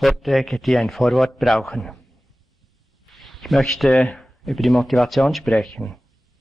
Vorträge, die ein Vorwort brauchen. Ich möchte über die Motivation sprechen,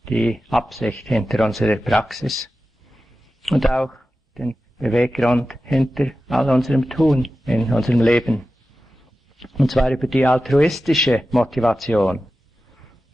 die Absicht hinter unserer Praxis und auch den Beweggrund hinter all unserem Tun in unserem Leben. Und zwar über die altruistische Motivation.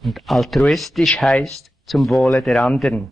Und altruistisch heißt zum Wohle der anderen.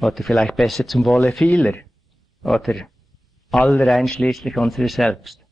Oder vielleicht besser zum Wohle vieler. Oder aller einschließlich unserer selbst.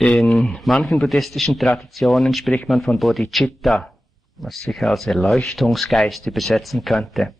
In manchen buddhistischen Traditionen spricht man von Bodhicitta, was sich als Erleuchtungsgeist übersetzen könnte.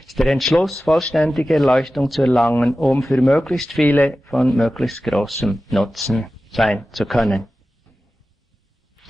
Es ist der Entschluss, vollständige Erleuchtung zu erlangen, um für möglichst viele von möglichst großem Nutzen sein zu können.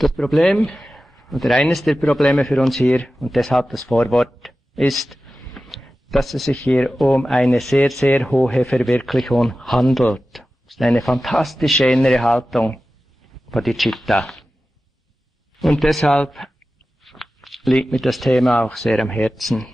Das Problem, oder eines der Probleme für uns hier, und deshalb das Vorwort, ist, dass es sich hier um eine sehr, sehr hohe Verwirklichung handelt. Es ist eine fantastische innere Haltung, Bodhicitta. Und deshalb liegt mir das Thema auch sehr am Herzen.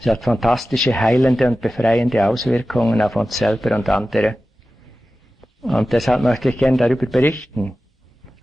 Es hat fantastische heilende und befreiende Auswirkungen auf uns selber und andere. Und deshalb möchte ich gern darüber berichten.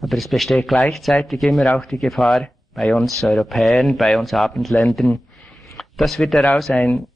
Aber es besteht gleichzeitig immer auch die Gefahr bei uns Europäern, bei uns Abendländern, dass wir daraus ein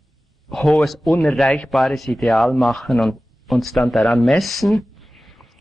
hohes, unerreichbares Ideal machen und uns dann daran messen,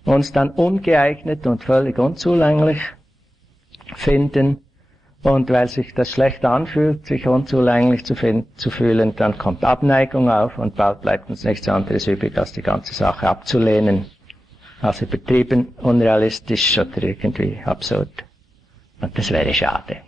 uns dann ungeeignet und völlig unzulänglich finden und weil sich das schlecht anfühlt, sich unzulänglich zu, zu, fühlen, dann kommt Abneigung auf und bald bleibt uns nichts anderes übrig, als die ganze Sache abzulehnen als übertrieben, unrealistisch oder irgendwie absurd. Und das wäre schade.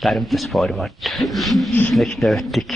Darum das Vorwort. ist nicht nötig.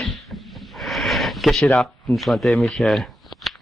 Geschrappten, von dem ich äh,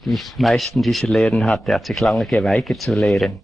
die meisten dieser Lehren hatte, hat sich lange geweigert zu lehren,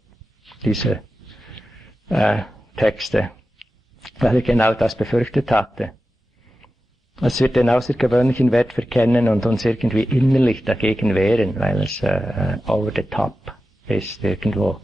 diese äh, Texte, weil er genau das befürchtet hatte. Es wird den außergewöhnlichen Wert verkennen und uns irgendwie innerlich dagegen wehren, weil es äh, äh over the top ist irgendwo.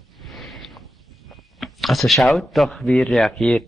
Also schaut doch, wie reagiert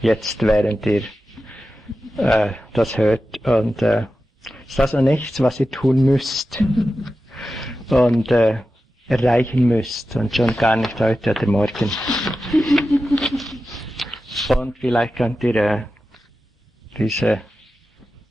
jetzt, während ihr äh, das hört. Und äh, ist also nichts, was ihr tun müsst und äh, erreichen müsst und schon gar nicht heute oder morgen. Und vielleicht könnt ihr äh, diese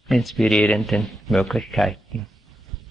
inspirierenden Möglichkeiten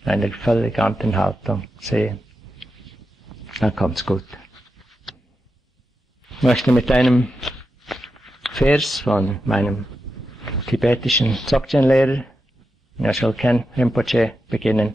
einer völlig anderen Haltung sehen dann kommt's gut. Ich möchte mit einem Vers von meinem tibetischen Dzogchen-Lehrer, Nyashulken Rinpoche, beginnen.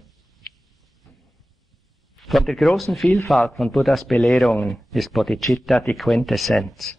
Von der großen Vielfalt von Buddhas Belehrungen ist Bodhicitta die Quintessenz.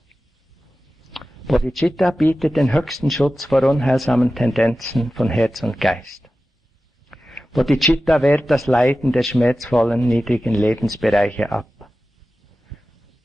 Bodhicitta bietet den höchsten Schutz vor unheilsamen Tendenzen von Herz und Geist. Bodhicitta wehrt das Leiden der schmerzvollen, niedrigen Lebensbereiche ab.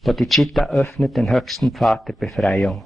Bodhicitta öffnet den höchsten Pfad der Befreiung.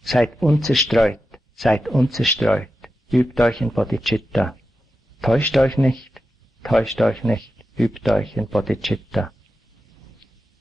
Seid unzerstreut, seid unzerstreut, übt euch in Bodhicitta. Täuscht euch nicht, täuscht euch nicht, übt euch in Bodhicitta.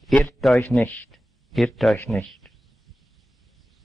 Irrt euch nicht, irrt euch nicht,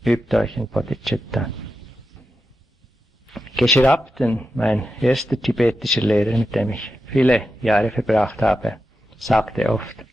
übt euch in Bodhicitta. Gescherabten, mein erster tibetischer Lehrer, mit dem ich viele Jahre verbracht habe, sagte oft,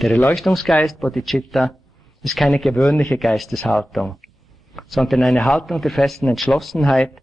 der Erleuchtungsgeist Bodhicitta ist keine gewöhnliche Geisteshaltung, sondern eine Haltung der festen Entschlossenheit,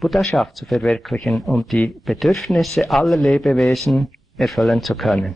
Buddhaschaft zu verwirklichen, um die Bedürfnisse aller Lebewesen erfüllen zu können.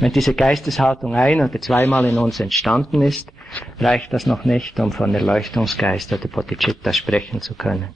Wenn diese Geisteshaltung ein oder zweimal in uns entstanden ist, reicht das noch nicht, um von Erleuchtungsgeist oder Bodhicitta sprechen zu können.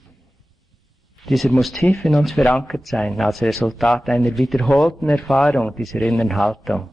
Dieser muss tief in uns verankert sein, als Resultat einer wiederholten Erfahrung dieser inneren Haltung.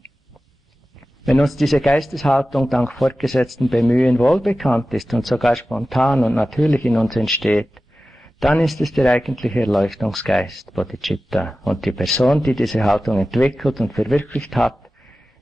Wenn uns diese Geisteshaltung dank fortgesetzten Bemühen wohlbekannt ist und sogar spontan und natürlich in uns entsteht, dann ist es der eigentliche Erleuchtungsgeist, Bodhicitta. Und die Person, die diese Haltung entwickelt und verwirklicht hat,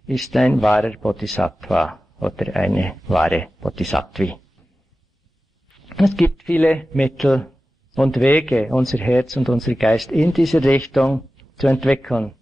ist ein wahrer Bodhisattva oder eine wahre Bodhisattvi. Es gibt viele Mittel, und Wege, unser Herz und unser Geist in diese Richtung zu entwickeln.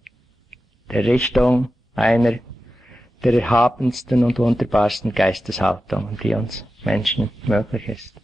Der Richtung einer der erhabensten und wunderbarsten Geisteshaltungen, die uns Menschen möglich ist.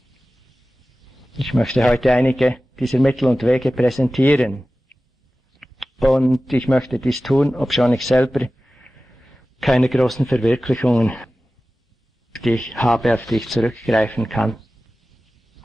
Ich möchte heute einige dieser Mittel und Wege präsentieren. Und ich möchte dies tun, obschon ich selber keine großen Verwirklichungen, die ich habe, auf die ich zurückgreifen kann.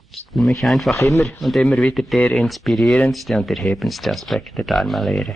Das für mich einfach immer und immer wieder der inspirierendste und erhebendste Aspekt der Dharma-Lehre.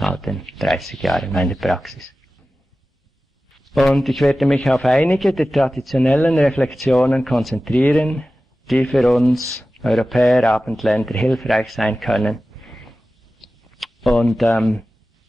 All den 30 Jahren meiner Praxis. Und ich werde mich auf einige der traditionellen Reflexionen konzentrieren, die für uns Europäer, Abendländer hilfreich sein können. Und ähm,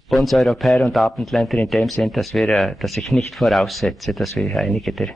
uns Europäer und Abendländer in dem Sinn, dass wir, äh, dass ich nicht voraussetze, dass wir einige der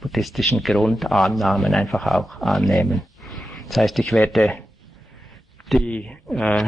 buddhistischen Grundannahmen einfach auch annehmen. Das heißt, ich werde die äh,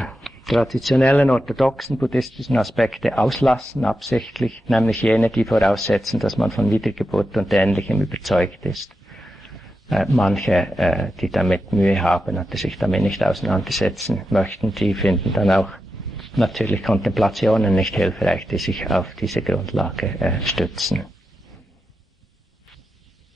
traditionellen orthodoxen buddhistischen Aspekte auslassen, absichtlich, nämlich jene, die voraussetzen, dass man von Wiedergeburt und Ähnlichem überzeugt ist. Äh, manche, äh, die damit Mühe haben oder sich damit nicht auseinandersetzen möchten, die finden dann auch natürlich Kontemplationen nicht hilfreich, die sich auf diese Grundlage äh, stützen.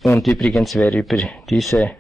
Und übrigens, wer über diese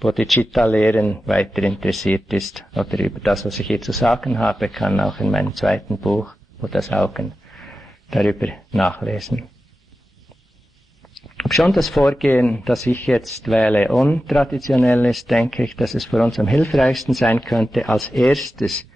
Bodhicitta-Lehren weiter interessiert ist oder über das, was ich hier zu sagen habe, kann auch in meinem zweiten Buch, Buddhas Augen, darüber nachlesen. Schon das Vorgehen, das ich jetzt wähle, untraditionell ist, denke ich, dass es für uns am hilfreichsten sein könnte, als erstes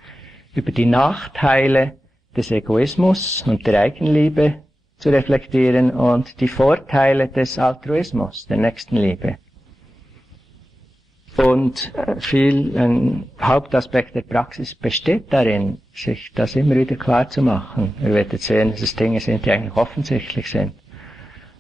über die Nachteile des Egoismus und der Eigenliebe zu reflektieren und die Vorteile des Altruismus, der Nächstenliebe. Und äh, viel, ein Hauptaspekt der Praxis besteht darin, sich das immer wieder klar zu machen. Ihr werdet sehen, dass es Dinge sind, die eigentlich offensichtlich sind.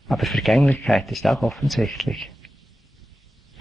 Aber Vergänglichkeit ist auch offensichtlich.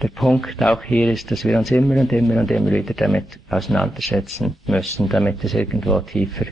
Der Punkt auch hier ist, dass wir uns immer und immer und immer wieder damit auseinandersetzen müssen, damit es irgendwo tiefer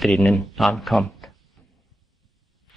drinnen ankommt.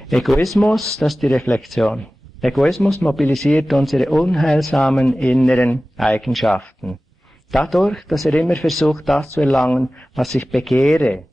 Egoismus, das ist die Reflexion. Egoismus mobilisiert unsere unheilsamen inneren Eigenschaften. Dadurch, dass er immer versucht, das zu erlangen, was ich begehre,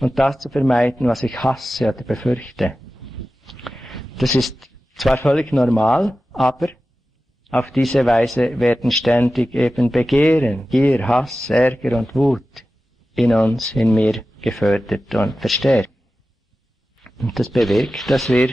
und das zu vermeiden, was ich hasse oder befürchte. Das ist zwar völlig normal, aber auf diese Weise werden ständig eben Begehren, Gier, Hass, Ärger und Wut in uns, in mir gefördert und verstärkt. Und das bewirkt, dass wir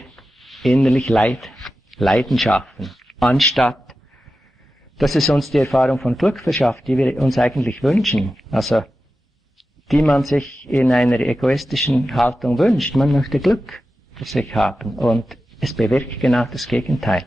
innerlich Leid Leiden schaffen, anstatt dass es uns die Erfahrung von Glück verschafft, die wir uns eigentlich wünschen, also die man sich in einer egoistischen Haltung wünscht. Man möchte Glück für sich haben und es bewirkt genau das Gegenteil.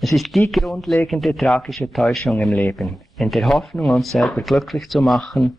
Es ist die grundlegende tragische Täuschung im Leben. In der Hoffnung, uns selber glücklich zu machen,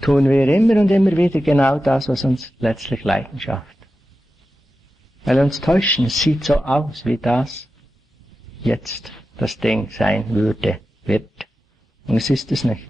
tun wir immer und immer wieder genau das, was uns letztlich Leiden schafft. Weil uns täuschen, es sieht so aus, wie das jetzt das Ding sein würde, wird. Und es ist es nicht.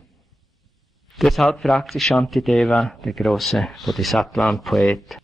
Deshalb fragt sich Shantideva, der große Bodhisattva und Poet,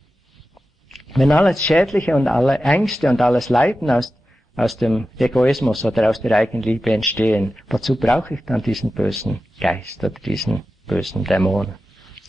wenn alles Schädliche und alle Ängste und alles Leiden aus, aus dem Egoismus oder aus der Eigenliebe entstehen, wozu brauche ich dann diesen bösen Geist oder diesen bösen Dämon?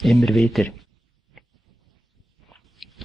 Immer wieder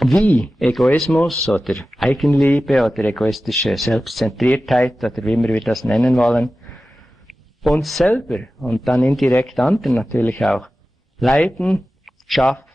wie Egoismus oder Eigenliebe oder egoistische Selbstzentriertheit oder wie immer wir das nennen wollen, uns selber und dann indirekt anderen natürlich auch Leiden schafft,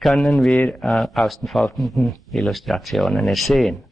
können wir äh, aus den folgenden Illustrationen ersehen.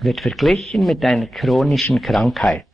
Wird verglichen mit einer chronischen Krankheit.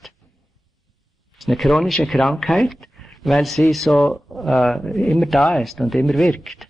Eine chronische Krankheit, weil sie so äh, immer da ist und immer wirkt.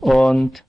Und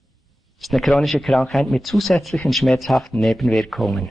ist eine chronische Krankheit mit zusätzlichen schmerzhaften Nebenwirkungen.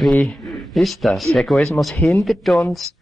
Wie ist das? Egoismus hindert uns,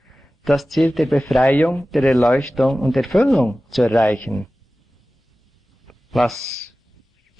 das Ziel der Befreiung, der Erleuchtung und Erfüllung zu erreichen. Was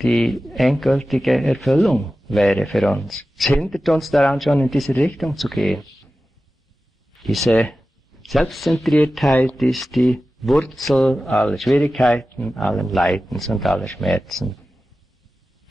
die endgültige Erfüllung wäre für uns. Es hindert uns daran, schon in diese Richtung zu gehen. Diese Selbstzentriertheit ist die Wurzel aller Schwierigkeiten, allen Leidens und aller Schmerzen.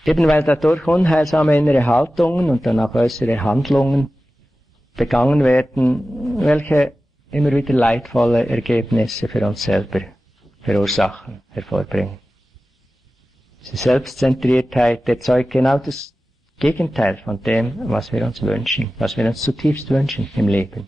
Eben weil dadurch unheilsame innere Haltungen und dann auch äußere Handlungen begangen werden, welche immer wieder leidvolle Ergebnisse für uns selber verursachen, hervorbringen. Diese Selbstzentriertheit erzeugt genau das Gegenteil von dem, was wir uns wünschen, was wir uns zutiefst wünschen im Leben.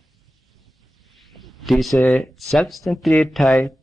Diese Selbstzentriertheit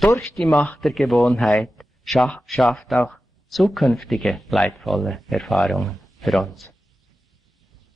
durch die Macht der Gewohnheit schafft auch zukünftige leidvolle Erfahrungen für uns.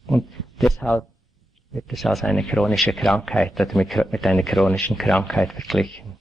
Und deshalb wird es als eine chronische Krankheit oder mit, mit einer chronischen Krankheit verglichen.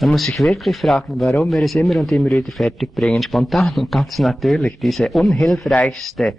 Man muss sich wirklich fragen, warum wir es immer und immer wieder fertigbringen, spontan und ganz natürlich diese unhilfreichste,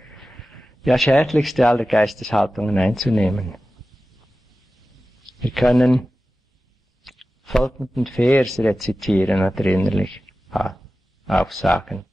ja schädlichste aller Geisteshaltungen einzunehmen. Wir können folgenden Vers rezitieren oder innerlich aufsagen.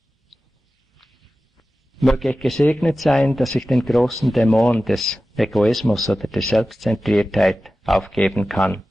Möge ich gesegnet sein, dass ich den großen Dämon des Egoismus oder der Selbstzentriertheit aufgeben kann,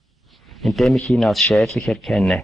indem ich ihn als schädlich erkenne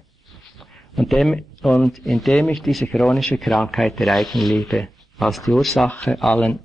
und, dem, und indem ich diese chronische Krankheit der Eigenliebe als die Ursache allen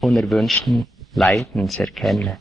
unerwünschten Leidens erkenne.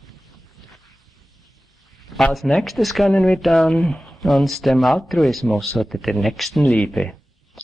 Als nächstes können wir dann uns dem Altruismus oder der Nächstenliebe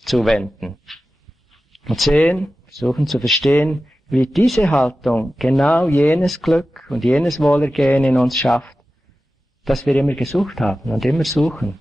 zuwenden und sehen, versuchen zu verstehen, wie diese Haltung genau jenes Glück und jenes Wohlergehen in uns schafft, das wir immer gesucht haben und immer suchen.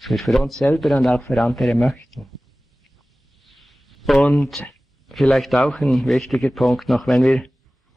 Das wir für uns selber und auch für andere möchten. Und vielleicht auch ein wichtiger Punkt noch, wenn wir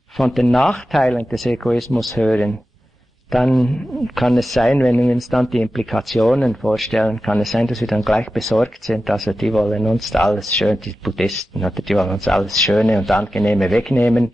von den Nachteilen des Egoismus hören, dann kann es sein, wenn wir uns dann die Implikationen vorstellen, kann es sein, dass wir dann gleich besorgt sind. Also die wollen uns alles schön, die Buddhisten, oder die wollen uns alles Schöne und Angenehme wegnehmen.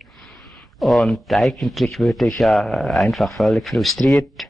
Und eigentlich würde ich ja einfach völlig frustriert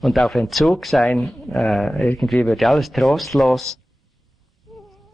und auf Entzug sein. Äh, irgendwie würde alles trostlos.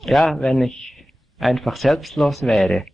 Ja, wenn ich einfach selbstlos wäre.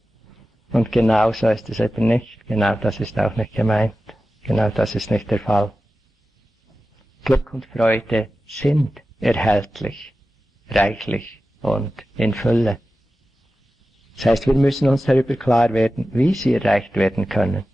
Und genau so ist es eben nicht. Genau das ist auch nicht gemeint. Genau das ist nicht der Fall. Glück und Freude sind erhältlich, reichlich und in Fülle. Das heißt, wir müssen uns darüber klar werden, wie sie erreicht werden können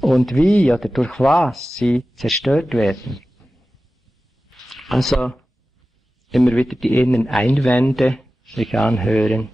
und wie oder durch was sie zerstört werden. Also immer wieder die inneren Einwände sich anhören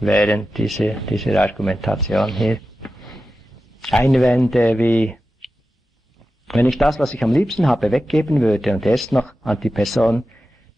während dieser, dieser Argumentation hier. Einwände wie wenn ich das, was ich am liebsten habe, weggeben würde und erst noch an die Person,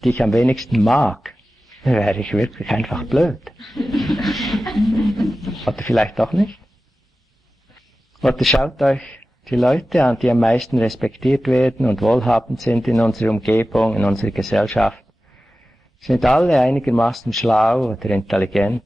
die ich am wenigsten mag, wäre ich wirklich einfach blöd. Oder vielleicht auch nicht. Oder schaut euch die Leute an, die am meisten respektiert werden und wohlhabend sind in unserer Umgebung, in unserer Gesellschaft. Sind alle einigermaßen schlau oder intelligent,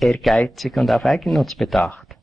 ehrgeizig und auf Eigennutz bedacht.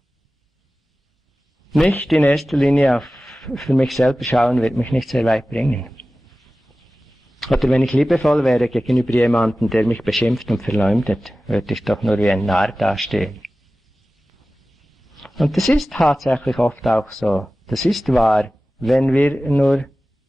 Nicht in erster Linie auf für mich selber schauen wird mich nicht sehr weit bringen. Oder wenn ich liebevoll wäre gegenüber jemandem, der mich beschimpft und verleumdet, würde ich doch nur wie ein Narr dastehen. Und das ist tatsächlich oft auch so. Das ist wahr, wenn wir nur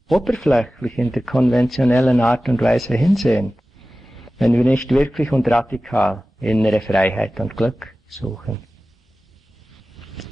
oberflächlich in der konventionellen Art und Weise hinsehen. Wenn wir nicht wirklich und radikal innere Freiheit und Glück suchen.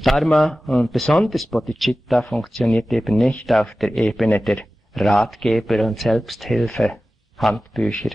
Dharma und besonders Bodhicitta funktioniert eben nicht auf der Ebene der Ratgeber und Selbsthilfe, Handbücher.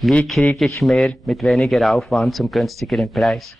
Wie kriege ich mehr mit weniger Aufwand zum günstigeren Preis?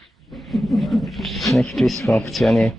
Nicht wie es funktioniert.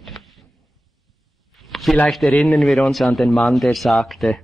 Vielleicht erinnern wir uns an den Mann, der sagte,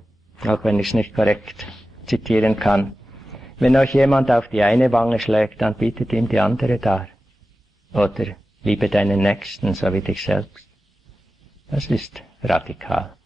auch wenn ich es nicht korrekt zitieren kann, wenn euch jemand auf die eine Wange schlägt, dann bietet ihm die andere dar. Oder Liebe deinen Nächsten so wie dich selbst. Das ist radikal.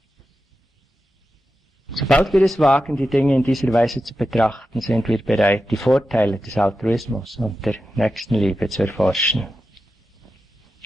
Sobald wir es wagen, die Dinge in dieser Weise zu betrachten, sind wir bereit, die Vorteile des Altruismus und der Nächstenliebe zu erforschen.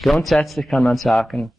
Grundsätzlich kann man sagen,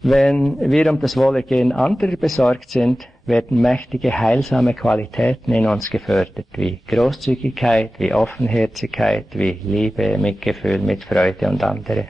wenn wir um das Wohlergehen anderer besorgt sind, werden mächtige heilsame Qualitäten in uns gefördert, wie Großzügigkeit, wie Offenherzigkeit, wie Liebe, Mitgefühl, Mitfreude und andere.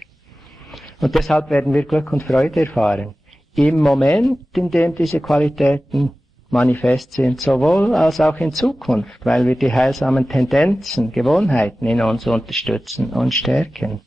Und deshalb werden wir Glück und Freude erfahren. Im Moment, in dem diese Qualitäten manifest sind, sowohl als auch in Zukunft, weil wir die heilsamen Tendenzen, Gewohnheiten in uns unterstützen und stärken.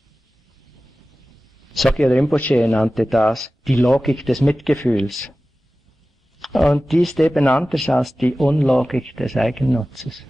Sogyal Rinpoche nannte das die Logik des Mitgefühls. Und die ist eben anders als die Unlogik des Eigennutzes.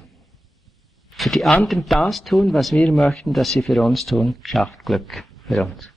Für die anderen das tun, was wir möchten, dass sie für uns tun, schafft Glück für uns.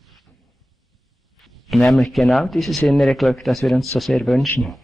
Nämlich genau dieses innere Glück, das wir uns so sehr wünschen.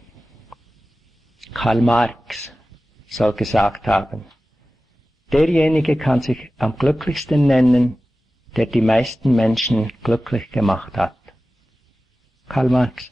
Karl Marx soll gesagt haben, derjenige kann sich am glücklichsten nennen, der die meisten Menschen glücklich gemacht hat. Karl Marx.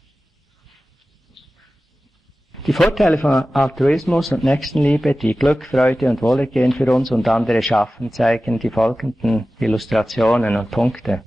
Die Vorteile von Altruismus und Nächstenliebe, die Glück, Freude und Wohlergehen für uns und andere schaffen, zeigen die folgenden Illustrationen und Punkte.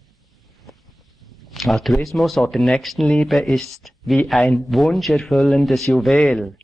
Altruismus oder Nächstenliebe ist wie ein wunscherfüllendes Juwel,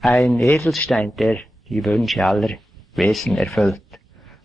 ein Edelstein, der die Wünsche aller Wesen erfüllt,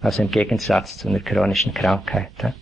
also im Gegensatz zu einer chronischen Krankheit.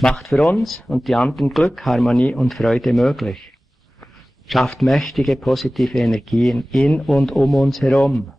Macht für uns und die anderen Glück, Harmonie und Freude möglich schafft mächtige positive Energien in und um uns herum.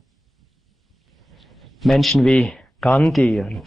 Menschen wie Gandhi und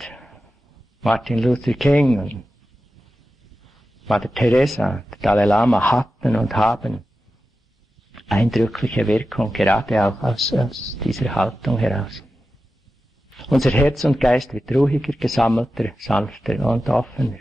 Martin Luther King und Mother Teresa, Dalai Lama hatten und haben eindrückliche Wirkung, gerade auch aus, aus dieser Haltung heraus. Unser Herz und Geist wird ruhiger, gesammelter, sanfter und offener.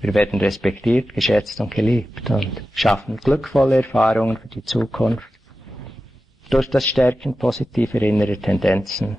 Wir werden respektiert, geschätzt und geliebt und schaffen glückvolle Erfahrungen für die Zukunft durch das Stärken positiver innerer Tendenzen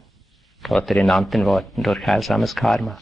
oder in anderen Worten durch heilsames Karma.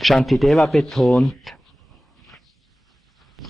Shantideva betont,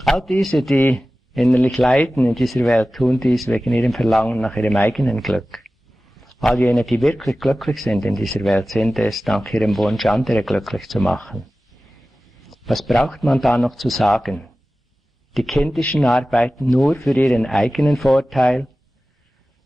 all diese, die innerlich leiden in dieser Welt, tun dies wegen ihrem Verlangen nach ihrem eigenen Glück. All jene, die wirklich glücklich sind in dieser Welt, sind es dank ihrem Wunsch, andere glücklich zu machen. Was braucht man da noch zu sagen? Die Kindischen arbeiten nur für ihren eigenen Vorteil,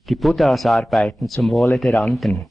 die Buddhas arbeiten zum Wohle der anderen.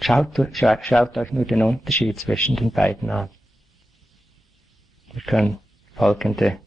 Schaut, schaut euch nur den Unterschied zwischen den beiden an. Wir können folgende,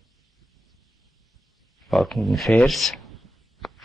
folgenden Vers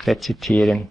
rezitieren.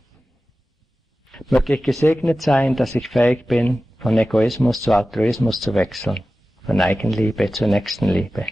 Möge ich gesegnet sein, dass ich fähig bin, von Egoismus zu Altruismus zu wechseln von Eigenliebe zur Nächstenliebe.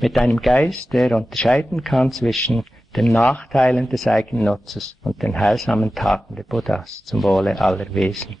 Mit einem Geist, der unterscheiden kann zwischen den Nachteilen des Eigennutzes und den heilsamen Taten der Buddhas zum Wohle aller Wesen.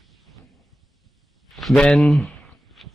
Wenn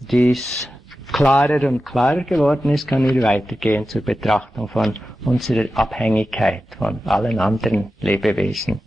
dies klarer und klarer geworden ist, kann wir weitergehen zur Betrachtung von unserer Abhängigkeit von allen anderen Lebewesen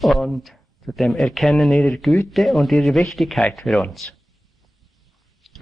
und zu dem Erkennen ihrer Güte und ihrer Wichtigkeit für uns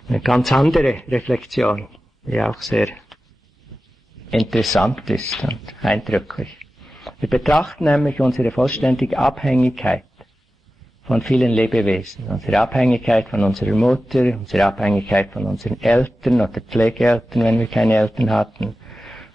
eine ganz andere Reflexion, die auch sehr interessant ist und eindrücklich. Wir betrachten nämlich unsere vollständige Abhängigkeit von vielen Lebewesen, unsere Abhängigkeit von unserer Mutter, unsere Abhängigkeit von unseren Eltern oder Pflegeeltern, wenn wir keine Eltern hatten,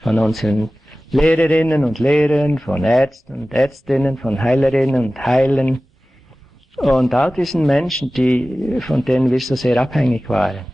von unseren Lehrerinnen und Lehrern, von Ärzten und Ärztinnen, von Heilerinnen und Heilern, und all diesen Menschen, die, von denen wir so sehr abhängig waren,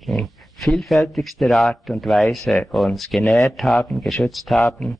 in vielfältigster Art und Weise uns genährt haben, geschützt haben,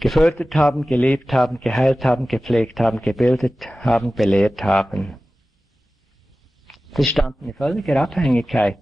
gefördert haben, gelebt haben, geheilt haben, gepflegt haben, gebildet haben, belehrt haben. Sie standen in völliger Abhängigkeit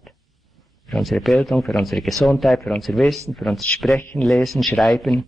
für unsere Bildung, für unsere Gesundheit, für unser Wissen, für unser Sprechen, Lesen, Schreiben.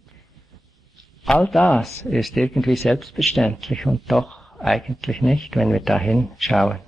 All das ist irgendwie selbstverständlich und doch eigentlich nicht, wenn wir da hinschauen.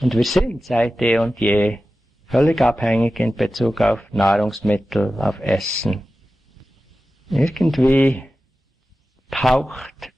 Und wir sind seit eh und je völlig abhängig in Bezug auf Nahrungsmittel, auf Essen. Irgendwie taucht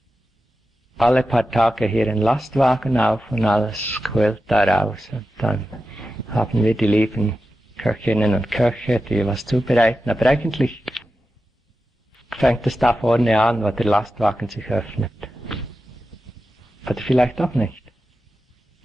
alle paar Tage hier ein Lastwagen auf und alles quillt da raus. Und dann haben wir die lieben Köchinnen und Köche, die was zubereiten. Aber eigentlich fängt es da vorne an, wo der Lastwagen sich öffnet. Oder vielleicht auch nicht.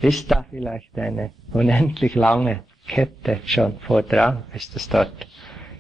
Ist da vielleicht eine unendlich lange Kette schon vor dran, bis das dort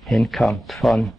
hinkommt von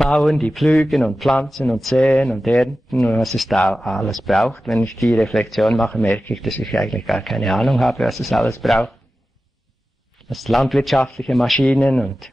Bauen, die pflügen und pflanzen und säen und ernten und was es da alles braucht. Wenn ich die Reflexion mache, merke ich, dass ich eigentlich gar keine Ahnung habe, was es alles braucht. Das landwirtschaftliche Maschinen und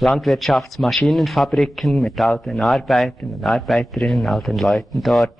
Landwirtschaftsmaschinenfabriken mit all den Arbeitern und Arbeiterinnen, all den Leuten dort,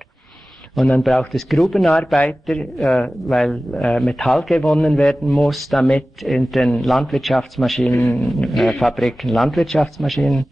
und dann braucht es Grubenarbeiter, äh, weil äh, Metall gewonnen werden muss, damit in den Landwirtschaftsmaschinenfabriken äh, Landwirtschaftsmaschinen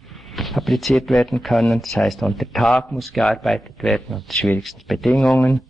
fabriziert werden können. Das heißt, unter Tag muss gearbeitet werden unter schwierigsten Bedingungen.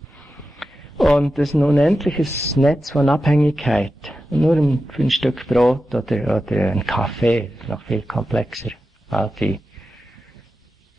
Und das ist ein unendliches Netz von Abhängigkeit. nur für ein Stück Brot oder, oder ein Kaffee, noch viel komplexer. All die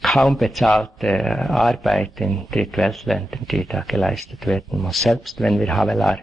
kaum bezahlte Arbeit in Drittweltländern, die da geleistet werden muss, selbst wenn wir Havelar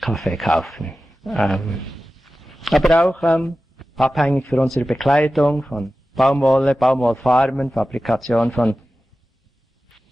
Kaffee kaufen. Ähm, aber auch ähm, abhängig für unsere Bekleidung von Baumwolle, Baumwollfarmen, Fabrikation von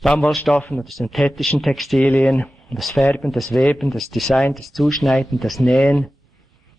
Baumwollstoffen oder synthetischen Textilien, das Färben, das Weben, das Design, das Zuschneiden, das Nähen,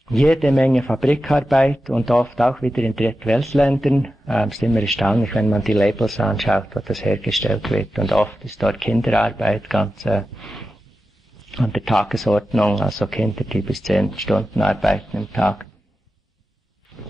jede Menge Fabrikarbeit und oft auch wieder in Drittweltländern. Ähm, es ist immer erstaunlich, wenn man die Labels anschaut, wo das hergestellt wird. Und oft ist dort Kinderarbeit ganz äh, an der Tagesordnung, also Kinder, die bis zehn Stunden arbeiten im Tag.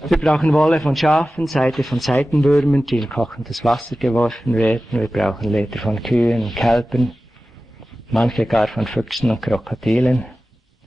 Wir brauchen Wolle von Schafen, Seide von Seitenwürmern, die in kochendes Wasser geworfen werden. Wir brauchen Leder von Kühen und Kälbern, manche gar von Füchsen und Krokodilen.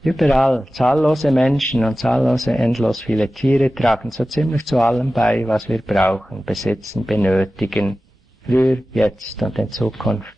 Überall zahllose Menschen und zahllose endlos viele Tiere tragen so ziemlich zu allem bei, was wir brauchen, besitzen, benötigen, früher, jetzt und in Zukunft.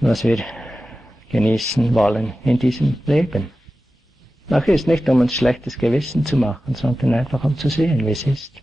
Was wir genießen wollen in diesem Leben. Nachher ist nicht, um uns schlechtes Gewissen zu machen, sondern einfach um zu sehen, wie es ist.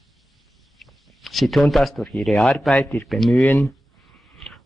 Sie tun das durch ihre Arbeit, ihr Bemühen.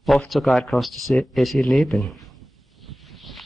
Oft sogar kostet es ihr Leben.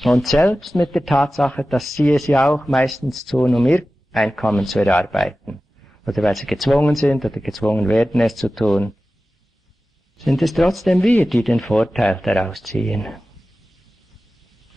Und selbst mit der Tatsache, dass sie es ja auch meistens tun, um ihr Einkommen zu erarbeiten, oder weil sie gezwungen sind oder gezwungen werden, es zu tun, sind es trotzdem wir, die den Vorteil daraus ziehen.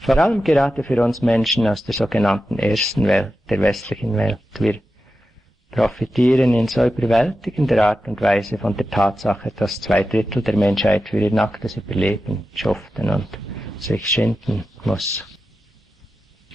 Vor allem gerade für uns Menschen aus der sogenannten ersten Welt, der westlichen Welt. Wir profitieren in so überwältigender Art und Weise von der Tatsache, dass zwei Drittel der Menschheit für ihr nacktes Überleben schuften und sich schinden muss,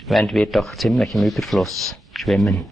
während wir doch ziemlich im Überfluss schwimmen.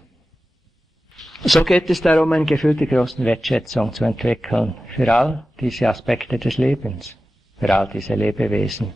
So geht es darum, ein Gefühl der großen Wertschätzung zu entwickeln für all diese Aspekte des Lebens, für all diese Lebewesen,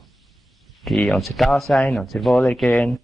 die unser Dasein, unser Wohlergehen,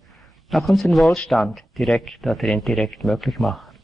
auch unseren Wohlstand direkt oder indirekt möglich machen.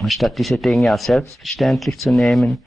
Und statt diese Dinge als selbstverständlich zu nehmen,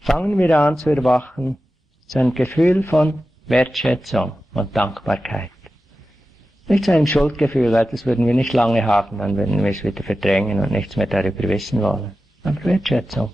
fangen wir an zu erwachen zu einem Gefühl von Wertschätzung und Dankbarkeit. Nicht zu einem Schuldgefühl, weil das würden wir nicht lange haben, dann würden wir es wieder verdrängen und nichts mehr darüber wissen wollen. Aber Wertschätzung.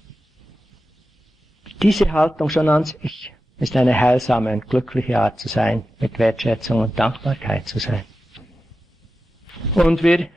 Diese Haltung schon an sich ist eine heilsame und glückliche Art zu sein, mit Wertschätzung und Dankbarkeit zu sein. Und wir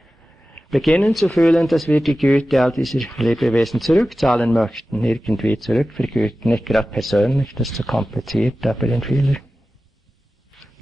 beginnen zu fühlen, dass wir die Güte all dieser Lebewesen zurückzahlen möchten, irgendwie zurückvergüten, nicht gerade persönlich, das ist zu kompliziert, aber in vieler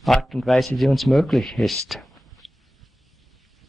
Art und Weise, die uns möglich ist.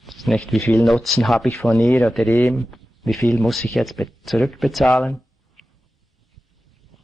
ist nicht, wie viel Nutzen habe ich von ihr oder ihm, wie viel muss ich jetzt zurückbezahlen.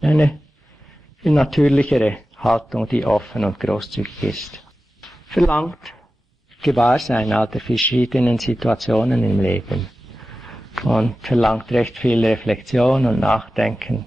Eine viel natürlichere Haltung, die offen und großzügig ist. Verlangt Gewahrsein all der verschiedenen Situationen im Leben und verlangt recht viel Reflexion und Nachdenken,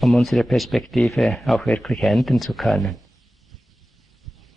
um unsere Perspektive auch wirklich ändern zu können.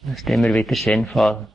Das ist immer wieder sinnvoll,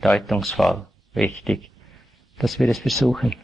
bedeutungsvoll, wichtig, dass wir es versuchen.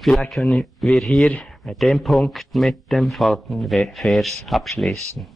Vielleicht können wir hier dem Punkt mit dem folgenden Vers abschließen.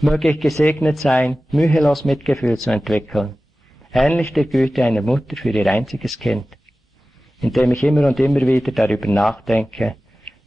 Möge ich gesegnet sein, mühelos Mitgefühl zu entwickeln, ähnlich der Güte einer Mutter für ihr einziges Kind, indem ich immer und immer wieder darüber nachdenke,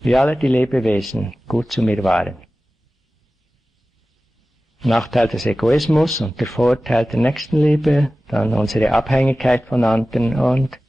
wie alle die Lebewesen gut zu mir waren. Nachteil des Egoismus und der Vorteil der Nächstenliebe, dann unsere Abhängigkeit von anderen und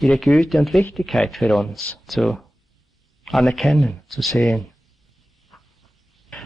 ihre Güte und Wichtigkeit für uns zu anerkennen, zu sehen.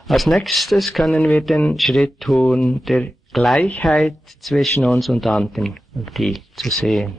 Als nächstes können wir den Schritt tun, der Gleichheit zwischen uns und anderen und die zu sehen.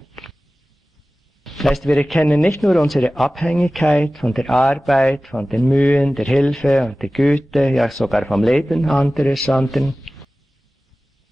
Das heißt, wir erkennen nicht nur unsere Abhängigkeit von der Arbeit, von den Mühen, der Hilfe und der Güte, ja sogar vom Leben anderer, sondern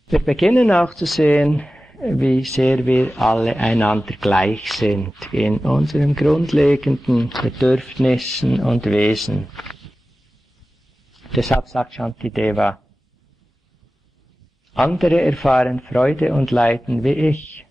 wir beginnen auch zu sehen, wie sehr wir alle einander gleich sind in unseren grundlegenden Bedürfnissen und Wesen. Deshalb sagt Shantideva, andere erfahren Freude und Leiden wie ich.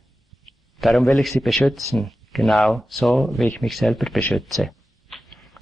Darum will ich sie beschützen, genau so, wie ich mich selber beschütze.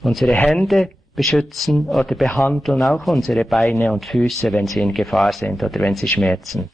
Unsere Hände beschützen oder behandeln auch unsere Beine und Füße, wenn sie in Gefahr sind oder wenn sie schmerzen.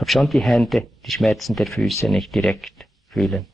Ob schon die Hände die Schmerzen der Füße nicht direkt fühlen.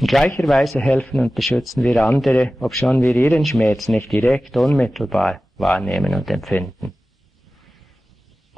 In gleicher Weise helfen und beschützen wir andere, obschon wir ihren Schmerz nicht direkt unmittelbar wahrnehmen und empfinden.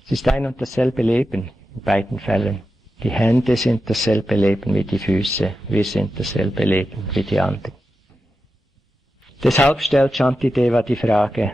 Es ist ein und dasselbe Leben in beiden Fällen. Die Hände sind dasselbe Leben wie die Füße, wir sind dasselbe Leben wie die anderen. Deshalb stellt Shantideva die Frage,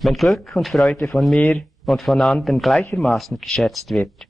wenn Glück und Freude von mir und von anderen gleichermaßen geschätzt wird,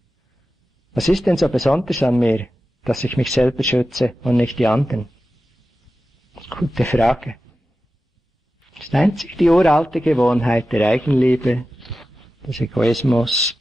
was ist denn so besonders an mir, dass ich mich selber schütze und nicht die anderen? Gute Frage. Das ist einzig die uralte Gewohnheit der Eigenliebe, des Egoismus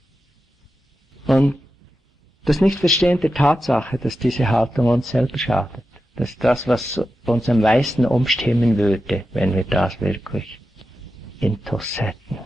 und das Nichtverstehen der Tatsache, dass diese Haltung uns selber schadet. Das ist das, was uns am meisten umstimmen würde, wenn wir das wirklich intus hätten.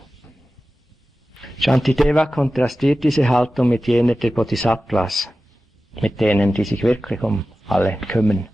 Shantideva kontrastiert diese Haltung mit jener der Bodhisattvas, mit denen, die sich wirklich um alle kümmern.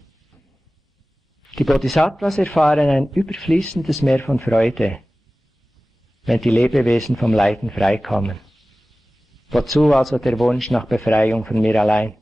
Die Bodhisattvas erfahren ein überfließendes Meer von Freude, wenn die Lebewesen vom Leiden freikommen. Wozu also der Wunsch nach Befreiung von mir allein?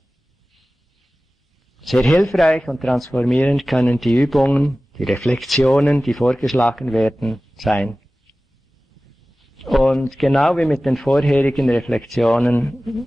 Sehr hilfreich und transformierend können die Übungen, die Reflexionen, die vorgeschlagen werden, sein. Und genau wie mit den vorherigen Reflexionen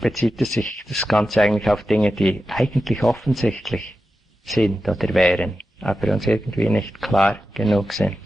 bezieht es sich das Ganze eigentlich auf Dinge, die eigentlich offensichtlich sind oder wären, aber uns irgendwie nicht klar genug sind.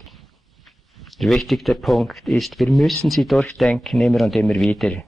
Der wichtigste Punkt ist, wir müssen sie durchdenken immer und immer wieder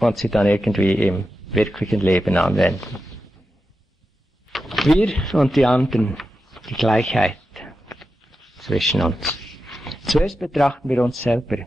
und sie dann irgendwie im wirklichen Leben anwenden. Wir und die anderen, die Gleichheit zwischen uns. Zuerst betrachten wir uns selber.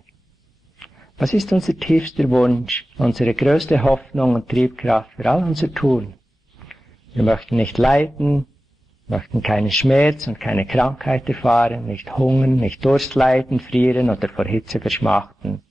Was ist unser tiefster Wunsch, unsere größte Hoffnung und Triebkraft für all unser Tun? Wir möchten nicht leiden, möchten keinen Schmerz und keine Krankheit erfahren, nicht hungern, nicht Durst leiden, frieren oder vor Hitze verschmachten.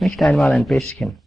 Nicht einmal ein bisschen.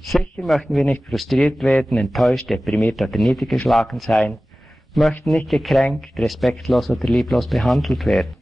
Sicher möchten wir nicht frustriert werden, enttäuscht, deprimiert oder niedergeschlagen sein, möchten nicht gekränkt, respektlos oder lieblos behandelt werden.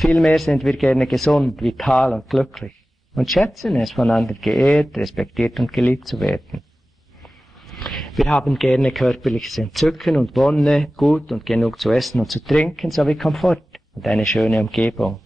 Vielmehr sind wir gerne gesund, vital und glücklich und schätzen es, von anderen geehrt, respektiert und geliebt zu werden. Wir haben gerne körperliches Entzücken und Wonne, gut und genug zu essen und zu trinken, sowie Komfort und eine schöne Umgebung.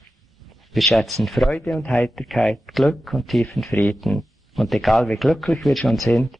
Wir schätzen Freude und Heiterkeit, Glück und tiefen Frieden. Und egal wie glücklich wir schon sind,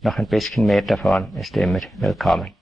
noch ein bisschen mehr davon ist immer willkommen.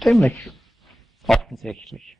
Ziemlich offensichtlich.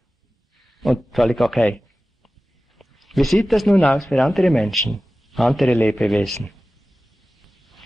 Und völlig okay. Wie sieht das nun aus für andere Menschen, andere Lebewesen?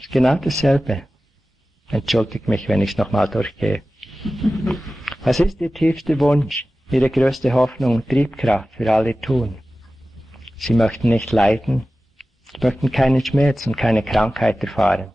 ist genau dasselbe. Entschuldigt mich, wenn ich es nochmal durchgehe. Was ist Ihr tiefster Wunsch, Ihre größte Hoffnung und Triebkraft für alle tun? Sie möchten nicht leiden, Sie möchten keinen Schmerz und keine Krankheit erfahren.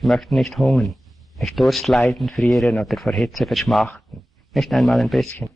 Sie möchten nicht hungern, nicht Durst leiden, frieren oder vor Hitze verschmachten, nicht einmal ein bisschen.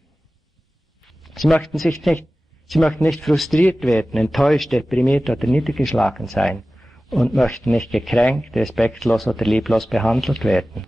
Sie möchten sich nicht, sie möchten nicht frustriert werden, enttäuscht, deprimiert oder niedergeschlagen sein und möchten nicht gekränkt, respektlos oder lieblos behandelt werden.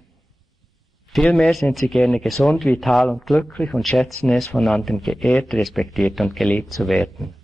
Vielmehr sind sie gerne gesund, vital und glücklich und schätzen es, von anderen geehrt, respektiert und geliebt zu werden.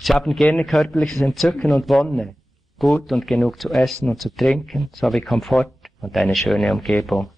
Sie haben gerne körperliches Entzücken und Wonne, gut und genug zu essen und zu trinken, sowie Komfort und eine schöne Umgebung.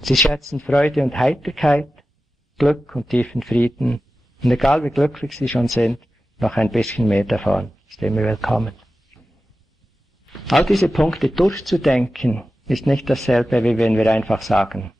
Sie schätzen Freude und Heiterkeit, Glück und tiefen Frieden, und egal wie glücklich sie schon sind, noch ein bisschen mehr davon ist immer willkommen. All diese Punkte durchzudenken, ist nicht dasselbe, wie wenn wir einfach sagen,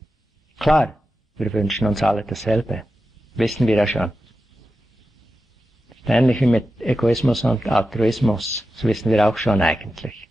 klar, wir wünschen uns alle dasselbe. Wissen wir ja schon. Ähnlich wie mit Egoismus und Altruismus, das wissen wir auch schon eigentlich.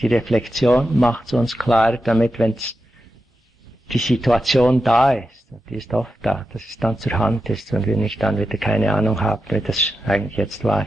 Die Reflexion macht es uns klar, damit, wenn die Situation da ist, die ist oft da, dass es dann zur Hand ist und wir nicht dann wieder keine Ahnung haben, wie das eigentlich jetzt war.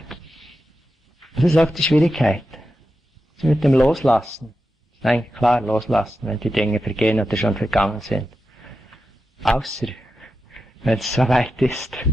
Das ist auch die Schwierigkeit. Mit dem Loslassen. Das eigentlich klar, loslassen, wenn die Dinge vergehen oder schon vergangen sind. Außer, wenn es soweit ist.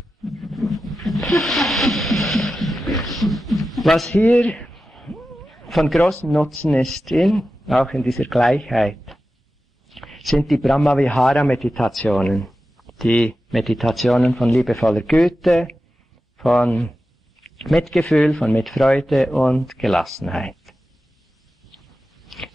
Was hier von großem Nutzen ist, in, auch in dieser Gleichheit, sind die Brahmavihara-Meditationen, die Meditationen von liebevoller Güte, von Mitgefühl, von Mitfreude und Gelassenheit.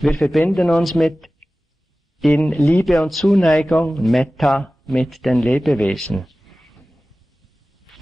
Wir verbinden uns mit in Liebe und Zuneigung, Metta, mit den Lebewesen.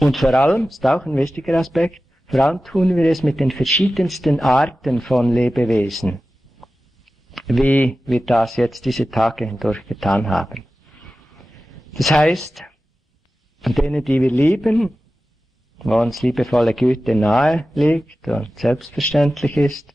Und vor allem, ist auch ein wichtiger Aspekt, vor allem tun wir es mit den verschiedensten Arten von Lebewesen, wie wir das jetzt diese Tage hindurch getan haben. Das heißt, denen, die wir lieben, wo uns liebevolle Güte nahe liegt und selbstverständlich ist,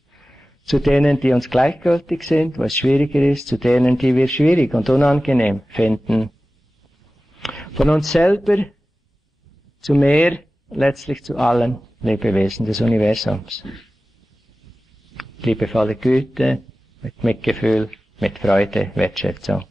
zu denen, die uns gleichgültig sind, wo es schwieriger ist, zu denen, die wir schwierig und unangenehm finden. Von uns selber zu mehr, letztlich zu allen Lebewesen des Universums. Liebevolle Güte, mit Mitgefühl, mit Freude, Wertschätzung.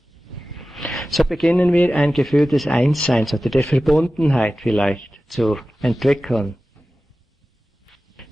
So beginnen wir ein Gefühl des Einsseins oder der Verbundenheit vielleicht zu entwickeln.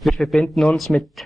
Wir verbinden uns mit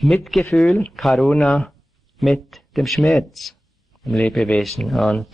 Mitgefühl, Karuna, mit dem Schmerz im Lebewesen und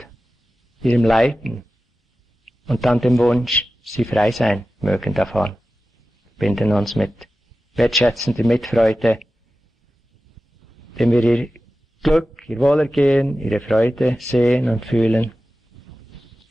ihrem Leiden und dann dem Wunsch, sie frei sein mögen davon. Binden uns mit wertschätzender Mitfreude, dem wir ihr Glück, ihr Wohlergehen, ihre Freude sehen und fühlen,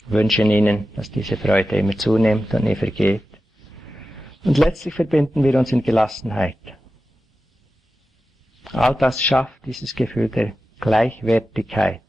wünschen ihnen, dass diese Freude immer zunimmt und nie vergeht. Und letztlich verbinden wir uns in Gelassenheit. All das schafft dieses Gefühl der Gleichwertigkeit.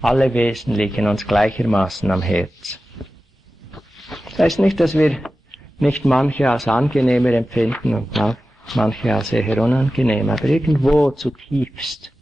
Alle Wesen liegen uns gleichermaßen am Herz. Das heißt nicht, dass wir nicht manche als angenehmer empfinden und manche als eher unangenehm, aber irgendwo zutiefst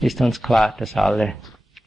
ist uns klar, dass alle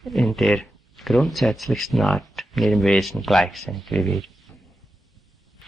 in der grundsätzlichsten Art in ihrem Wesen gleich sind wie wir.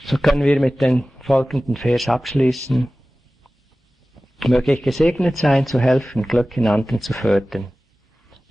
So können wir mit den folgenden Vers abschließen. Möge ich gesegnet sein, zu helfen, Glück in anderen zu fördern.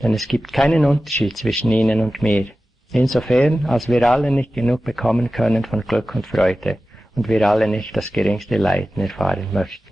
Denn es gibt keinen Unterschied zwischen ihnen und mir. Insofern, als wir alle nicht genug bekommen können von Glück und Freude und wir alle nicht das geringste Leiden erfahren möchten.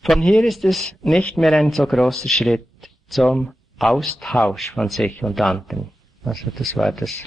Von hier ist es nicht mehr ein so großer Schritt zum Austausch von sich und anderen. Also das war das,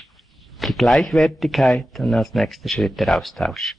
die Gleichwertigkeit und als nächster Schritt der Austausch.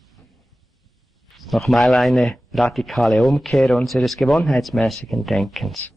Nochmal eine radikale Umkehr unseres gewohnheitsmäßigen Denkens.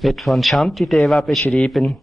Wird von Shantideva beschrieben,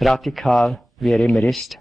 radikal wie er immer ist.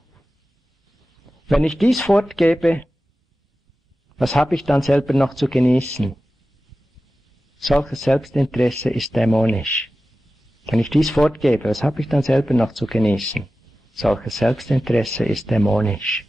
Wenn ich dies fortgebe, was habe ich dann selber noch zu genießen? Solches Selbstinteresse ist dämonisch. Wenn ich dies fortgebe, was habe ich dann selber noch zu genießen? Solches Selbstinteresse ist dämonisch.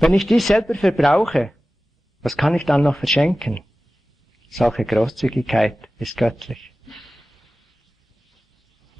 Wenn ich dies selber verbrauche, was kann ich dann noch verschenken? Solche Großzügigkeit ist göttlich.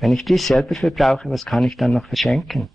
Wenn ich dies selber verbrauche, was kann ich dann noch verschenken?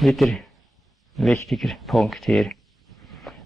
Wieder ein wichtiger Punkt hier.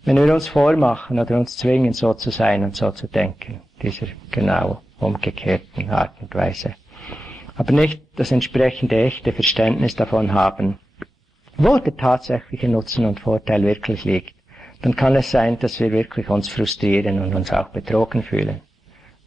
Wenn wir uns vormachen oder uns zwingen, so zu sein und so zu denken, dieser genau umgekehrten Art und Weise, aber nicht das entsprechende echte Verständnis davon haben, wo der tatsächliche Nutzen und Vorteil wirklich liegt, dann kann es sein, dass wir wirklich uns frustrieren und uns auch betrogen fühlen.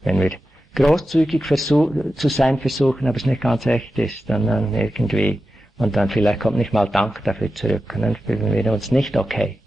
Wenn wir großzügig zu sein versuchen, aber es nicht ganz echt ist, dann, dann irgendwie, und dann vielleicht kommt nicht mal Dank dafür zurück, und dann fühlen wir uns nicht okay.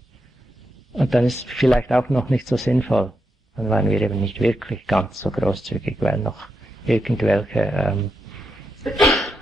Und dann ist vielleicht auch noch nicht so sinnvoll. Dann waren wir eben nicht wirklich ganz so großzügig, weil noch irgendwelche ähm,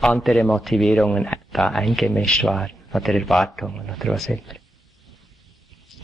andere Motivierungen da eingemischt waren oder Erwartungen oder was immer.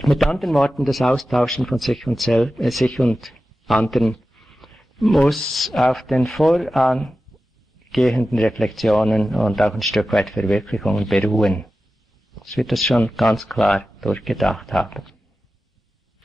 Mit anderen Worten, das Austauschen von sich und, sel äh, sich und anderen muss auf den vorangehenden Reflexionen und auch ein Stück weit Verwirklichungen beruhen. Das wird das schon ganz klar durchgedacht haben.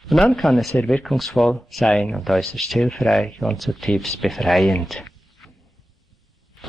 Und dann kann es sehr wirkungsvoll sein und äußerst hilfreich und zutiefst befreiend.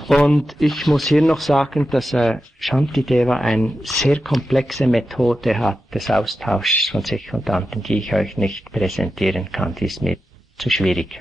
Und ich muss hier noch sagen, dass äh, Shantideva eine sehr komplexe Methode hat des Austauschs von sich und anderen, die ich euch nicht präsentieren kann. Die ist mir zu schwierig.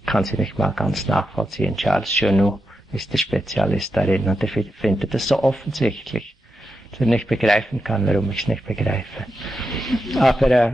Ich kann sie nicht mal ganz nachvollziehen. Charles Chenou ist der Spezialist darin und er findet das so offensichtlich, dass er nicht begreifen kann, warum ich es nicht begreife. Aber äh,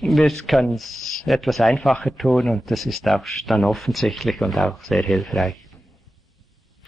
wir können es etwas einfacher tun und das ist auch dann offensichtlich und auch sehr hilfreich.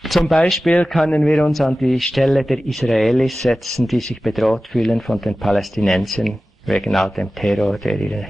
Zum Beispiel können wir uns an die Stelle der Israelis setzen, die sich bedroht fühlen von den Palästinensern wegen all dem Terror, der ihre,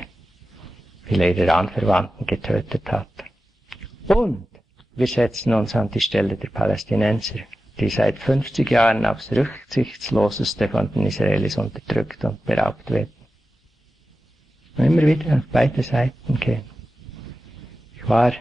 viele ihrer Anverwandten getötet hat. Und wir setzen uns an die Stelle der Palästinenser, die seit 50 Jahren aufs rücksichtsloseste von den Israelis unterdrückt und beraubt werden. Und immer wieder auf beide Seiten gehen. Ich war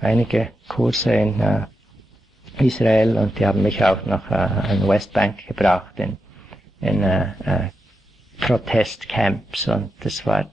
einige Kurse in äh, Israel und die haben mich auch nach äh, an Westbank gebracht in, in äh, äh, Protestcamps und das war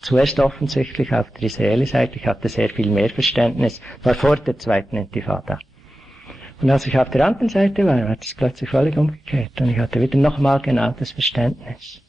zuerst offensichtlich auf der Israeli-Seite. Ich hatte sehr viel mehr Verständnis, war vor der zweiten Intifada. Und als ich auf der anderen Seite war, war es plötzlich völlig umgekehrt und ich hatte wieder nochmal genau das Verständnis.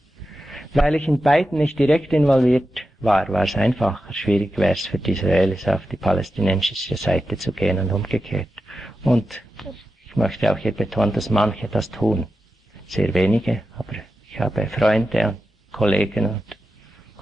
Weil ich in beiden nicht direkt involviert war, war es einfacher. Schwierig wäre es für die Israelis auf die palästinensische Seite zu gehen und umgekehrt. Und ich möchte auch hier betonen, dass manche das tun. Sehr wenige, aber ich habe Freunde und Kollegen und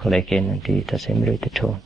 Kolleginnen, die das immer wieder tun.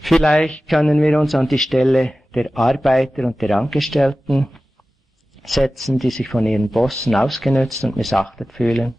Vielleicht können wir uns an die Stelle der Arbeiter und der Angestellten setzen, die sich von ihren Bossen ausgenutzt und missachtet fühlen.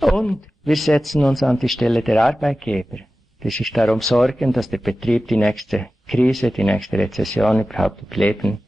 Und wir setzen uns an die Stelle der Arbeitgeber, die sich darum sorgen, dass der Betrieb die nächste Krise, die nächste Rezession überhaupt überleben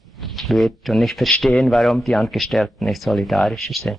wird und nicht verstehen, warum die Angestellten nicht solidarischer sind.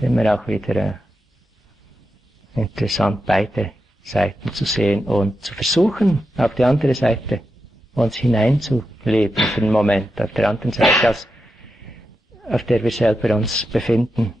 Immer auch wieder äh, interessant, beide Seiten zu sehen und zu versuchen, auf die andere Seite uns hineinzuleben für einen Moment, auf der anderen Seite, als, auf der wir selber uns befinden.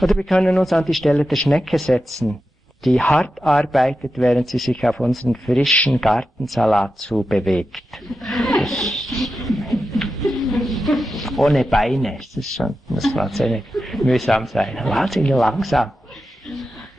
Oder wir können uns an die Stelle der Schnecke setzen, die hart arbeitet, während sie sich auf unseren frischen Gartensalat zu bewegt. Das, ohne Beine, das ist schon, muss wahnsinnig mühsam sein, wahnsinnig langsam.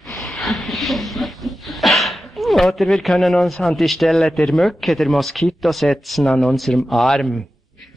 Oder wir können uns an die Stelle der Mücke, der Moskito setzen, an unserem Arm,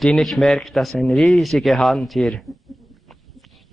die nicht merkt, dass eine riesige Hand hier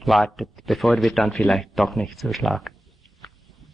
wartet, bevor wir dann vielleicht doch nicht zuschlagen.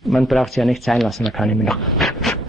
Man braucht sie ja nicht sein lassen, man kann immer noch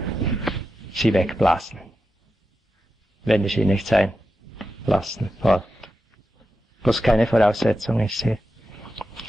sie wegblasen. Wenn wir sie nicht sein lassen wollen. Was keine Voraussetzung ist hier.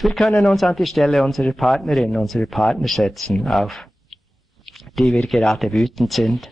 Wir können uns an die Stelle unserer Partnerin, unserer Partner setzen, auf die wir gerade wütend sind,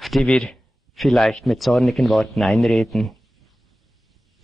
auf die wir vielleicht mit zornigen Worten einreden.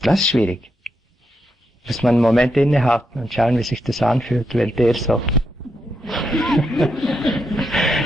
Das ist schwierig. Muss man einen Moment innehalten und schauen, wie sich das anfühlt, wenn der so.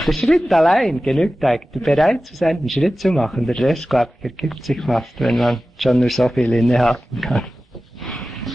der Schritt allein genügt eigentlich, bereit zu sein, einen Schritt zu machen. Der Rest, glaube ich, ergibt sich fast, wenn man schon nur so viel innehalten kann.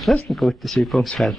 Das ist ein gutes Übungsfeld.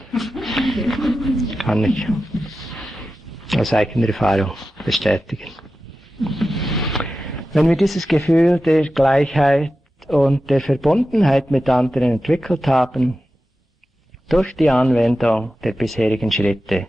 Kann ich aus eigener Erfahrung bestätigen. Wenn wir dieses Gefühl der Gleichheit und der Verbundenheit mit anderen entwickelt haben, durch die Anwendung der bisherigen Schritte,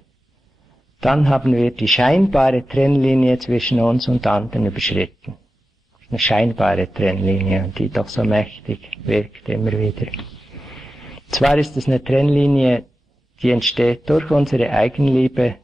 dann haben wir die scheinbare Trennlinie zwischen uns und anderen überschritten. Eine scheinbare Trennlinie, die doch so mächtig wirkt immer wieder. Zwar ist es eine Trennlinie, die entsteht durch unsere Eigenliebe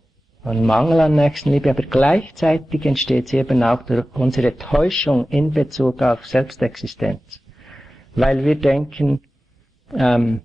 und Mangel an Nächstenliebe, aber gleichzeitig entsteht sie eben auch durch unsere Täuschung in Bezug auf Selbstexistenz. Weil wir denken, ähm,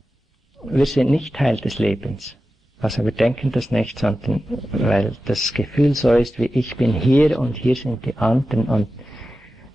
wir sind nicht Teil des Lebens. Also wir denken das nicht, sondern weil das Gefühl so ist, wie ich bin hier und hier sind die anderen und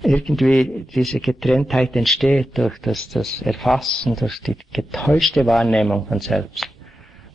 irgendwie diese Getrenntheit entsteht durch das, das Erfassen, durch die getäuschte Wahrnehmung von selbst.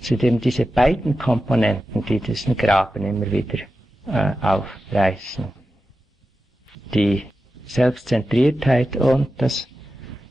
Eben diese beiden Komponenten, die diesen Graben immer wieder äh, aufreißen. Die Selbstzentriertheit und das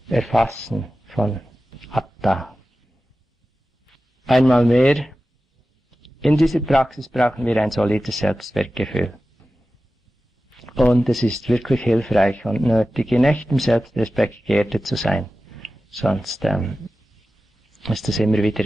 Erfassen von Atta. Einmal mehr, in dieser Praxis brauchen wir ein solides Selbstwertgefühl. Und es ist wirklich hilfreich und nötig, in echtem Selbstrespekt geerdet zu sein. Sonst ähm, ist das immer wieder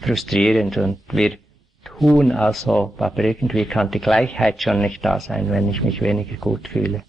frustrierend und wir tun also, aber irgendwie kann die Gleichheit schon nicht da sein, wenn ich mich weniger gut fühle.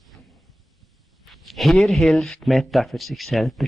Hier hilft Metta für sich selber.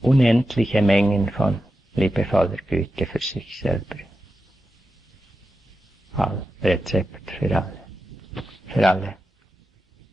Unendliche Mengen von liebevoller Güte für sich selber. All Rezept für alle für alle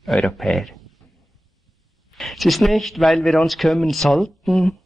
Europäer. Es ist nicht, weil wir uns kümmern sollten,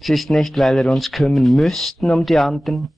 es ist nicht, weil wir uns kümmern müssten um die anderen,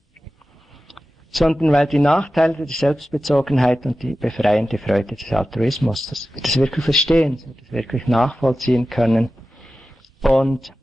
sondern weil die Nachteile der Selbstbezogenheit und die befreiende Freude des Altruismus, dass wir das wirklich verstehen, dass wir das wirklich nachvollziehen können und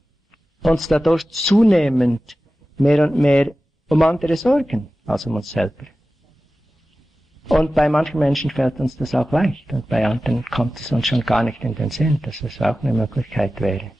uns dadurch zunehmend mehr und mehr um andere sorgen als um uns selber. Und bei manchen Menschen fällt uns das auch leicht und bei anderen kommt es uns schon gar nicht in den Sinn, dass es auch eine Möglichkeit wäre.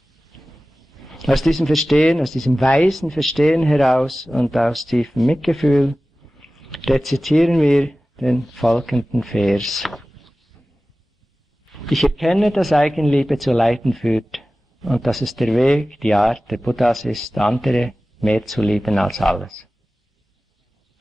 Aus diesem Verstehen, aus diesem weisen Verstehen heraus und aus tiefem Mitgefühl rezitieren wir den folgenden Vers. Ich erkenne, dass Eigenliebe zu Leiden führt und dass es der Weg, die Art der Buddhas ist, andere mehr zu lieben als alles.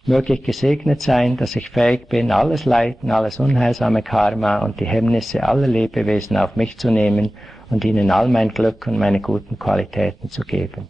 Möge ich gesegnet sein, dass ich fähig bin, alles Leiden, alles unheilsame Karma und die Hemmnisse aller Lebewesen auf mich zu nehmen und ihnen all mein Glück und meine guten Qualitäten zu geben.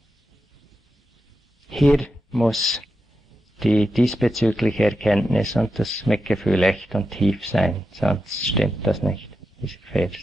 Hier muss die diesbezügliche Erkenntnis und das Mitgefühl echt und tief sein, sonst stimmt das nicht, dieser Vers.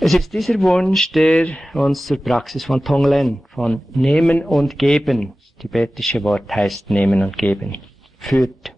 Es ist dieser Wunsch, der uns zur Praxis von Tonglen, von Nehmen und Geben, tibetische Wort heißt Nehmen und Geben, führt.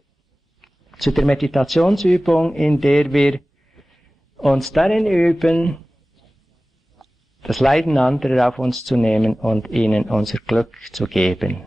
Zu der Meditationsübung, in der wir uns darin üben, das Leiden anderer auf uns zu nehmen und ihnen unser Glück zu geben.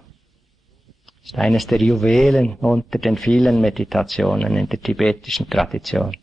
Das ist eines der Juwelen unter den vielen Meditationen in der tibetischen Tradition.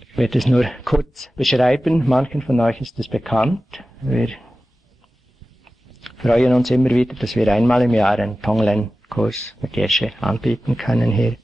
Ich werde es nur kurz beschreiben. Manchen von euch ist es bekannt. Wir freuen uns immer wieder, dass wir einmal im Jahr einen Tonglen-Kurs mit Gesche anbieten können hier.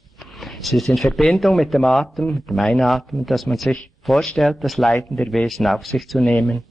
Es ist in Verbindung mit dem Atem, mit dem Einatmen, dass man sich vorstellt, das Leiden der Wesen auf sich zu nehmen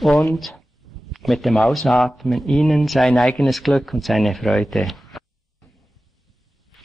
und mit dem Ausatmen ihnen sein eigenes Glück und seine Freude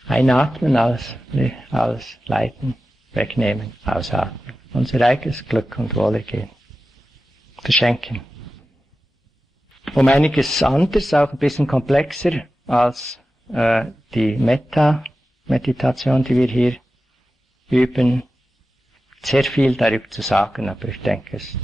einatmen als, als Leiden wegnehmen, ausatmen. Unser eigenes Glück und Wohlergehen verschenken. Um einiges anders, auch ein bisschen komplexer als äh, die Metta-Meditation, die wir hier üben, sehr viel darüber zu sagen, aber ich denke, es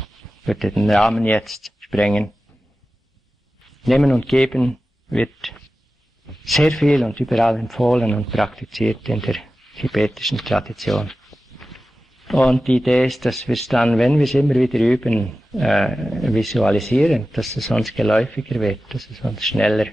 würde den Rahmen jetzt sprengen. Nehmen und geben wird sehr viel und überall empfohlen und praktiziert in der tibetischen Tradition. Und die Idee ist, dass wir es dann, wenn wir es immer wieder üben, äh, visualisieren, dass es uns geläufiger wird, dass es uns schneller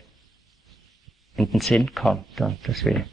in den Sinn kommt und dass wir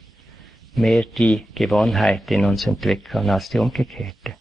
mehr die Gewohnheit in uns entwickeln als die umgekehrte.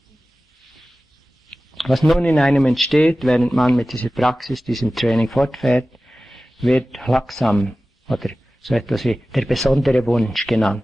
Was nun in einem entsteht, während man mit dieser Praxis, diesem Training fortfährt, wird langsam oder so etwas wie der besondere Wunsch genannt.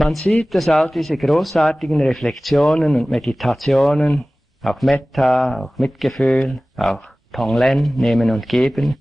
Man sieht, dass all diese großartigen Reflexionen und Meditationen, auch Metta, auch Mitgefühl, auch Tonglen, Nehmen und Geben,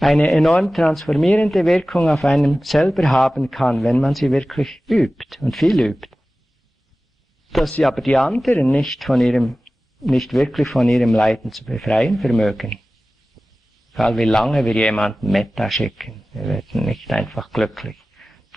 eine enorm transformierende Wirkung auf einem selber haben kann, wenn man sie wirklich übt und viel übt. Dass sie aber die anderen nicht von ihrem, nicht wirklich von ihrem Leiden zu befreien vermögen. Egal wie lange wir jemanden Metta schicken, wir werden nicht einfach glücklich.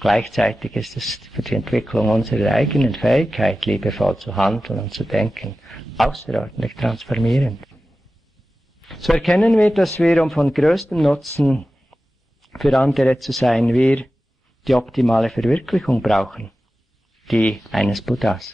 Gleichzeitig ist es für die Entwicklung unserer eigenen Fähigkeit, liebevoll zu handeln und zu denken, außerordentlich transformierend. So erkennen wir, dass wir, um von größtem Nutzen für andere zu sein, wir die optimale Verwirklichung brauchen, die eines Buddhas,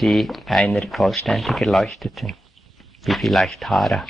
die einer vollständig Erleuchteten, wie vielleicht Tara.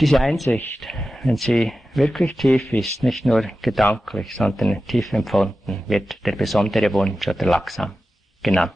Diese Einsicht, wenn sie wirklich tief ist, nicht nur gedanklich, sondern tief empfunden, wird der besondere Wunsch oder Laksam genannt.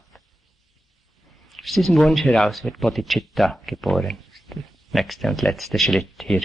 Aus diesem Wunsch heraus wird Bodhicitta geboren. Das ist der nächste und letzte Schritt hier.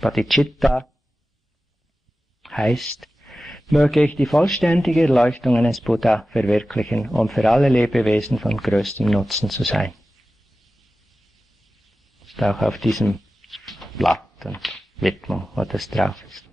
Bodhicitta heißt, möge ich die vollständige Erleuchtung eines Buddha verwirklichen, um für alle Lebewesen von größtem Nutzen zu sein ist auch auf diesem Blatt und Widmung, das drauf ist.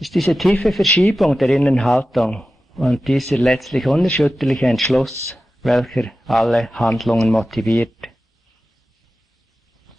Ist diese tiefe Verschiebung der Innenhaltung und dieser letztlich unerschütterliche Entschluss, welcher alle Handlungen motiviert,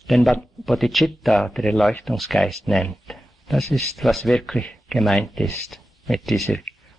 den Bodhicitta, der Erleuchtungsgeist nennt. Das ist, was wirklich gemeint ist mit dieser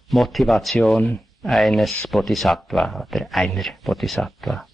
Motivation eines Bodhisattva oder einer Bodhisattva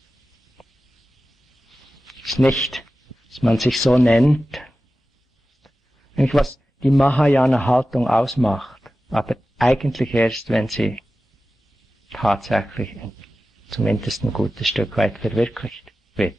ist nicht, dass man sich so nennt, Nämlich was die Mahayana-Haltung ausmacht. Aber eigentlich erst, wenn sie tatsächlich zumindest ein gutes Stück weit verwirklicht wird.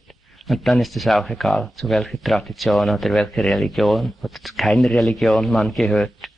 Und dann ist es auch egal, zu welcher Tradition oder welcher Religion oder zu keiner Religion man gehört.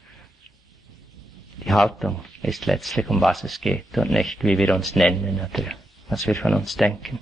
Die Haltung ist letztlich, um was es geht und nicht, wie wir uns nennen oder was wir von uns denken.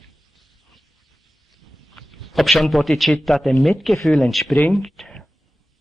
Ob schon Bodhicitta dem Mitgefühl entspringt,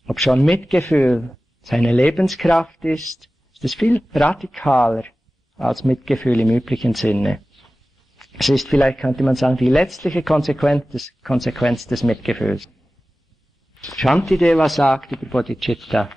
ob schon Mitgefühl seine Lebenskraft ist, ist es viel radikaler als Mitgefühl im üblichen Sinne. Es ist vielleicht, könnte man sagen, die letztliche Konsequenz des, Konsequenz des Mitgefühls. Shantideva sagt über Bodhicitta,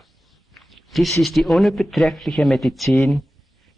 dies ist die unübertreffliche Medizin,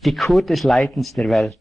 die Kur des Leidens der Welt.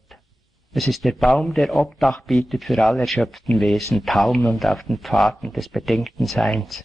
Es ist der Baum, der Obdach bietet für alle erschöpften Wesen, taumelnd auf den Pfaden des bedingten Seins.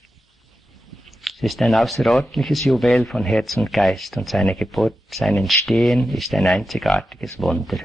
Es ist ein außerordentliches Juwel von Herz und Geist und seine Geburt, sein Entstehen ist ein einzigartiges Wunder.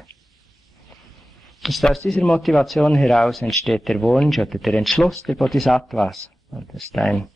Und aus dieser Motivation heraus entsteht der Wunsch oder der Entschluss der Bodhisattvas. Und das ist ein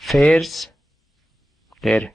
Vers, der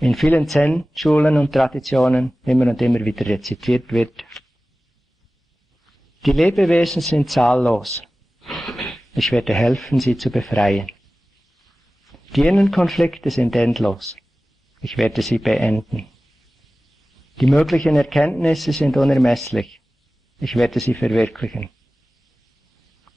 in vielen Zen-Schulen und Traditionen immer und immer wieder rezitiert wird. Die Lebewesen sind zahllos. Ich werde helfen, sie zu befreien. Die Innenkonflikte sind endlos. Ich werde sie beenden. Die möglichen Erkenntnisse sind unermesslich. Ich werde sie verwirklichen.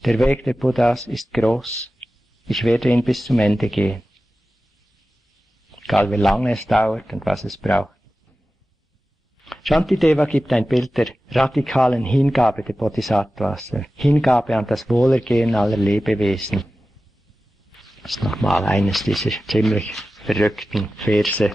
Der Weg der Buddhas ist groß. Ich werde ihn bis zum Ende gehen. Egal wie lange es dauert und was es braucht. Shantideva gibt ein Bild der radikalen Hingabe der Bodhisattvas, der Hingabe an das Wohlergehen aller Lebewesen. Das ist nochmal eines dieser ziemlich verrückten Verse.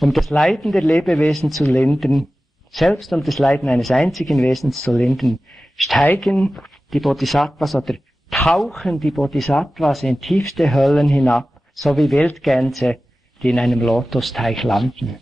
Um das Leiden der Lebewesen zu lindern, selbst um das Leiden eines einzigen Wesens zu lindern, steigen die Bodhisattvas oder tauchen die Bodhisattvas in tiefste Höllen hinab, so wie Wildgänse, die in einem Lotusteich landen.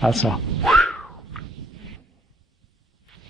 Also,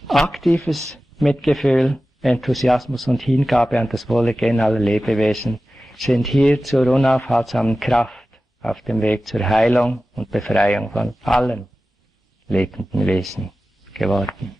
aktives Mitgefühl, Enthusiasmus und Hingabe an das Wohlergehen aller Lebewesen sind hier zur unaufhaltsamen Kraft auf dem Weg zur Heilung und Befreiung von allen lebenden Wesen geworden.